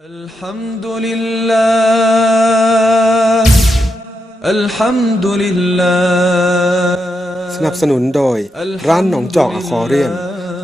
الحمد لله الحمد لله สนับสนุนโดย ร้านหนองจอกอควาเรียม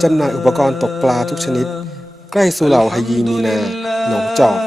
จำหน่ายอุปกรณ์ตกปลาทุกชนิด ใกล้สุเหร่าไฮยีมีนา หนองจอก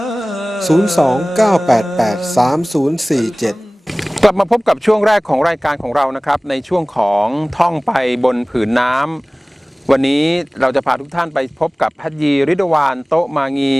029883047 กลับมาพบกับช่วงแรกของรายการของเรานะครับ ในช่วงของท่องไปบนผืนน้ำวันนี้เราจะพาทุกท่านไปพบกับพัทยีริดวานโตะมางี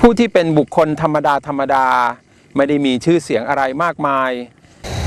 ผู้ที่เป็นบุคคลธรรมดาธรรมดา ไม่ได้มีชื่อเสียงอะไรมากมาย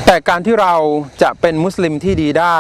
แต่การที่เราจะเป็นมุสลิมที่ดีได้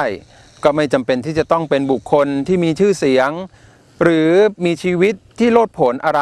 ก็ไม่จำเป็นที่จะต้องเป็นบุคคลที่มีชื่อเสียง หรือมีชีวิตที่โลดโผนอะไร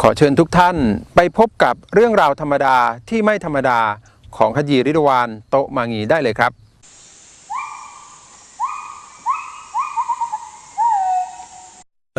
ขอเชิญทุกท่านไปพบกับเรื่องราวธรรมดาที่ไม่ธรรมดาของขจีริดวานโตมางีได้เลยครับ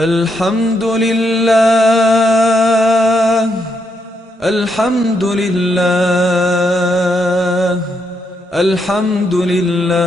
الحمد لله الحمد لله الحمد لله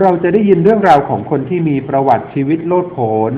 เราจะได้ยินเรื่องราวของคนที่มีประวัติชีวิตโลดโผน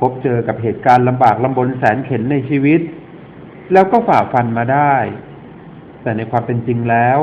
พบเจอกับเหตุการณ์ลำบากลำบนแสนเข็นในชีวิต แล้วก็ฝ่าฟันมาได้ แต่ในความเป็นจริงแล้ว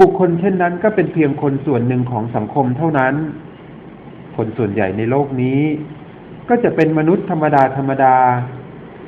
บุคคลเช่นนั้นก็เป็นเพียงคนส่วนหนึ่งของสังคมเท่านั้น คนส่วนใหญ่ในโลกนี้ ก็จะเป็นมนุษย์ธรรมดาธรรมดา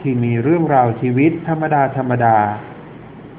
ที่มีเรื่องราวชีวิตธรรมดาธรรมดา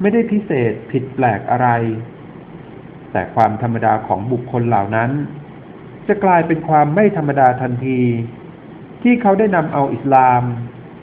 ไม่ได้พิเศษผิดแปลกอะไร แต่ความธรรมดาของบุคคลเหล่านั้น จะกลายเป็นความไม่ธรรมดาทันที ที่เขาได้นำเอาอิสลาม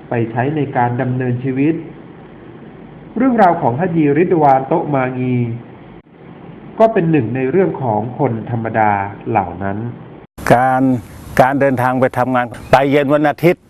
ไปใช้ในการดำเนินชีวิต เรื่องราวของฮัจีริดวานโตมางีก็เป็นหนึ่งในเรื่องของคนธรรมดาเหล่านั้น การการเดินทางไปทำงาน ไปเย็นวันอาทิตย์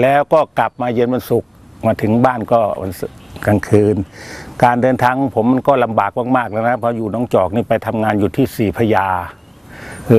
แล้วก็กลับมาเย็นวันศุกร์มาถึงบ้านก็วันกลางคืน การเดินทางผมมันก็ลำบากมากๆแล้วนะเพราะอยู่น้องจอกนี่ไปทำงานอยู่ที่สี่พยา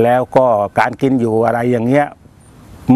แล้วก็การกินอยู่อะไรอย่างเงี้ย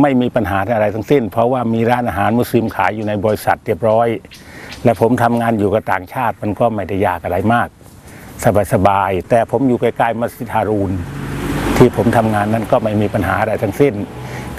ไม่มีปัญหาอะไรทั้งสิ้น เพราะว่ามีร้านอาหารมุสลิมขายอยู่ในบริษัทเรียบร้อย และผมทำงานอยู่กับต่างชาติมันก็ไม่ได้ยากอะไรมาก สบายๆแต่ผมอยู่ใกล้ๆมัสยิดฮารูน ที่ผมทำงานนั้นก็ไม่มีปัญหาอะไรทั้งสิ้น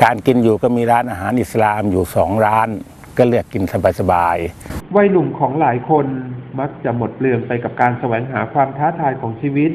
การกินอยู่ก็มีร้านอาหารอิสลามอยู่สองร้าน ก็เลือกกินสบายๆวัยหนุ่มของหลายคนมักจะหมดเปลืองไปกับการแสวงหาความท้าทายของชีวิต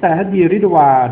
แต่ฮัจยีริดวาน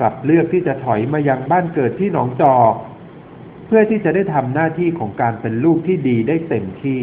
กลับเลือกที่จะถอยมายังบ้านเกิดที่หนองจอก เพื่อที่จะได้ทำหน้าที่ของการเป็นลูกที่ดีได้เต็มที่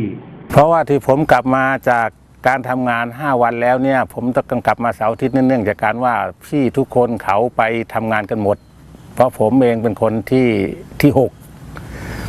เพราะว่าที่ผมกลับมาจาก การทำงาน 5 วันแล้วเนี่ย ผมต้องกลับมาเสาร์อาทิตย์เนื่องจากการว่าพี่ทุกคนเขาไปทำงานกันหมด เพราะผมเองเป็นคนที่ที่หก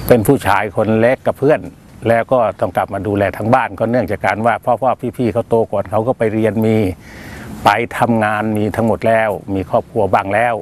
เป็นผู้ชายคนเล็กกับเพื่อน แล้วก็ต้องกลับมาดูแลทั้งบ้านก็เนื่องจากการว่าพราะว่าพี่ๆเขาโตก่อนเขาก็ไปเรียนมีไปทำงานมีทั้งหมดแล้ว มีครอบครัวบ้างแล้ว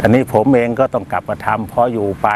ทีนี้ผมเองก็ต้องกลับมาทำเพราะอยู่ไป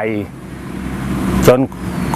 จน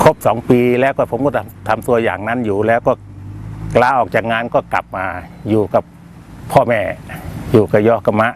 ครบสองปีแล้วก็ผมก็ทำทำตัวอย่างนั้นอยู่แล้วก็ ลาออกจากงานก็กลับมาอยู่กับพ่อแม่ อยู่กับยอกมะ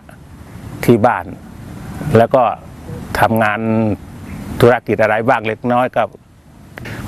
ที่บ้าน แล้วก็ทำงานธุรกิจอะไรบ้างเล็กน้อยก็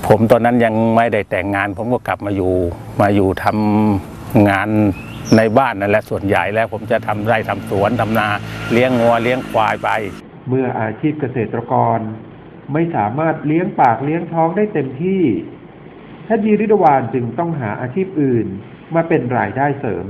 ผมตอนนั้นยังไม่ได้แต่งงาน ผมก็กลับมาอยู่มาอยู่ทำงานในบ้านนั่นแหละส่วนใหญ่แล้วผมจะทำไร่ทำสวนทำนาเลี้ยงงัวเลี้ยงควายไป เมื่ออาชีพเกษตรกร ไม่สามารถเลี้ยงปากเลี้ยงท้องได้เต็มที่ ฮัจยีริดวานจึงต้องหาอาชีพอื่น มาเป็นรายได้เสริม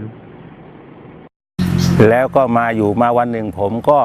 แล้วก็มาอยู่มาวันหนึ่งผมก็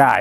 ได้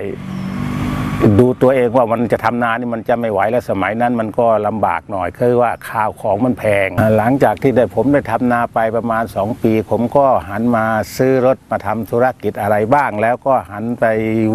ดูตัวเองว่ามันจะทำนานี่มันจะไม่ไหวแล้วสมัยนั้นมันก็ลำบากหน่อยคือว่าข้าวของมันแพง หลังจากที่ได้ผมได้ทำนาไปประมาณสองปี ผมก็หันมาซื้อรถมาทำธุรกิจอะไรบ้าง แล้วก็หันไป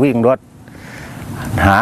วิ่งรถ หา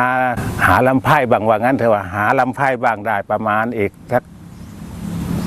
หาลำไพ่บางว่างั้นเถอะหาลำไพ่บางได้ประมาณอีกสัก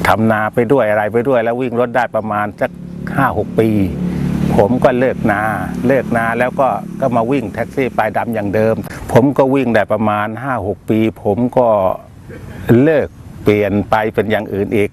ทำนาไปด้วยอะไรไปด้วย แล้ววิ่งรถได้ประมาณสักห้าหกปี ผมก็เลิกนาเลิกนาแล้วก็ก็มาวิ่งแท็กซี่ปลายดำอย่างเดิม ผมก็วิ่งได้ประมาณห้าหกปี ผมก็เลิกเปลี่ยนไปเป็นอย่างอื่นอีก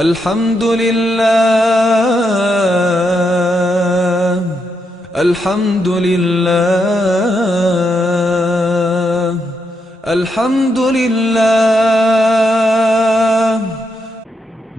อัลฮัมดุลิลลา الحمد لله الحمد لله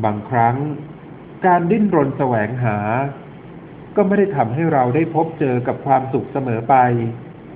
บางครั้งการดิ้นรนแสวงหา ก็ไม่ได้ทำให้เราได้พบเจอกับความสุขเสมอไป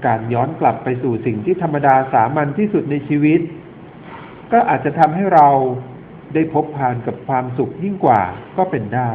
การย้อนกลับไปสู่สิ่งที่ธรรมดาสามัญที่สุดในชีวิต ก็อาจจะทำให้เราได้พบผ่านกับความสุขยิ่งกว่าก็เป็นได้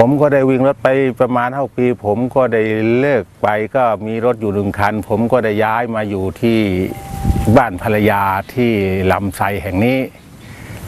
ผมก็ได้วิ่งรถไปประมาณเท่าปี ผมก็ได้เลิกไปก็มีรถอยู่หนึ่งคัน ผมก็ได้ย้ายมาอยู่ที่บ้านภรรยาที่ลำไส้แห่งนี้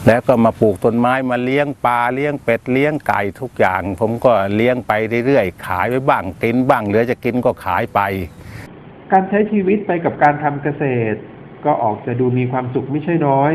แล้วก็มาปลูกต้นไม้มาเลี้ยงปลาเลี้ยงเป็ดเลี้ยงไก่ทุกอย่าง ผมก็เลี้ยงไปเรื่อยๆขายไว้บ้างกินบ้างเหลือจะกินก็ขายไป การใช้ชีวิตไปกับการทำเกษตร ก็ออกจะดูมีความสุขไม่ใช่น้อย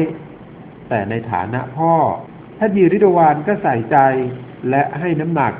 แต่ในฐานะพ่อ ท่านยีริดวานก็ใส่ใจและให้น้ำหนัก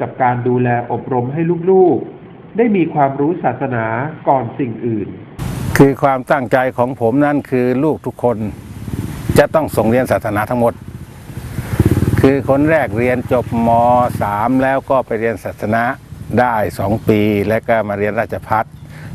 กับการดูแลอบรมให้ลูกๆ ได้มีความรู้ศาสนาก่อนสิ่งอื่น คือความตั้งใจของผมนั่นคือลูกทุกคนจะต้องส่งเรียนศาสนาทั้งหมด คือคนแรกเรียนจบม .3 แล้วก็ไปเรียนศาสนาได้สองปี แล้วก็มาเรียนราชพัฒ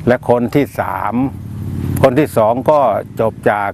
และคนที่สามคนที่สองก็จบจาก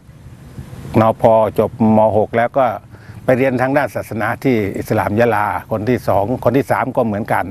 นพจบม .6 แล้วก็ ไปเรียนทางด้านศาสนาที่อิสลามยะลาคนที่สองคนที่สามก็เหมือนกัน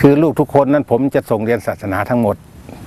คือลูกทุกคนนั้นผมจะส่งเรียนศาสนาทั้งหมด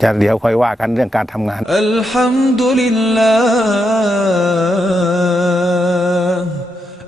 จะเดี๋ยวค่อยว่ากันเรื่องการทำงานอัลฮัมดุลิลลา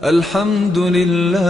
อัลฮัมดุลิลลา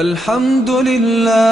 อัลฮัมดุลิลลา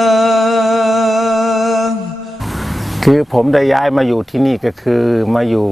คือผมได้ย้ายมาอยู่ที่นี่ก็คือมาอยู่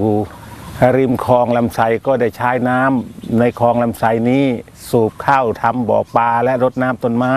ริมคลองลำไส้ก็ได้ใช้น้ำในคลองลำไส้นี้สูบข้าวทำบ่อปลาและรดน้ำต้นไม้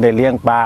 ได้เลี้ยงปลา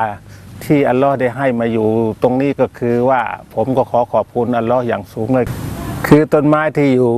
ที่อัลลอฮ์ได้ให้มาอยู่ ตรงนี้ก็คือว่าผมก็ขอขอบคุณอัลลอฮ์อย่างสูงเลย คือต้นไม้ที่อยู่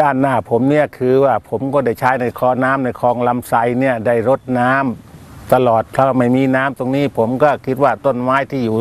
ด้านหน้าผมเนี่ยคือว่าผมก็ได้ใช้ในคลองน้ำในคลองลำไส้เนี่ยได้รดน้ำตลอดเพราะไม่มีน้ำตรงนี้ผมก็คิดว่าต้นไม้ที่อยู่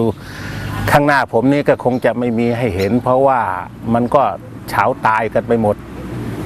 ข้างหน้าผมนี่ก็คงจะไม่มีให้เห็น เพราะว่ามันก็เฉาตายกันไปหมด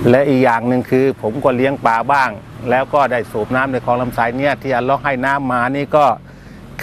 และอีกอย่างหนึ่งคือผมก็เลี้ยงปลาบ้าง แล้วก็ได้สูบน้ำในคลองลำไส้เนี่ยที่อัลลาะห์ให้น้ำมานี่ก็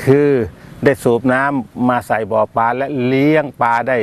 คือได้สูบน้ำมาใส่บ่อปลาและเลี้ยงปลาได้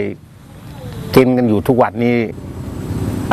กินกันอยู่ทุกวันนี้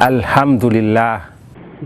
อัลฮัมดุลิลลาห์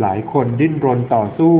หลายคนดิ้นรนต่อสู้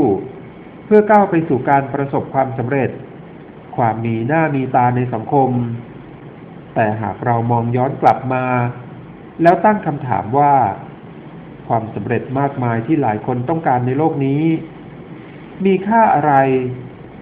เพื่อก้าวไปสู่การประสบความสำเร็จ ความมีหน้ามีตาในสังคม แต่หากเรามองย้อนกลับมา แล้วตั้งคำถามว่า ความสำเร็จมากมายที่หลายคนต้องการในโลกนี้ มีค่าอะไร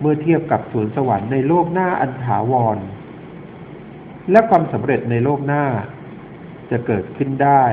เมื่อเทียบกับสวนสวรรค์ในโลกหน้าอันถาวร และความสำเร็จในโลกหน้า จะเกิดขึ้นได้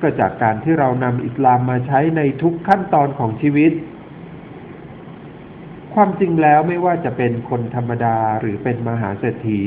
ก็จากการที่เรานำอิสลามมาใช้ในทุกขั้นตอนของชีวิตความจริงแล้วไม่ว่าจะเป็นคนธรรมดาหรือเป็นมหาเศรษฐี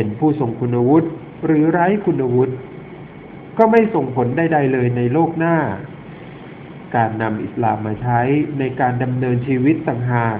เป็นผู้ทรงคุณวุฒิหรือไร้คุณวุฒิก็ไม่ส่งผลใดๆเลยในโลกหน้า การนำอิสลามมาใช้ในการดำเนินชีวิตต่างหาก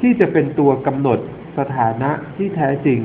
ที่จะเป็นตัวกำหนดสถานะที่แท้จริง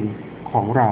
ของเรา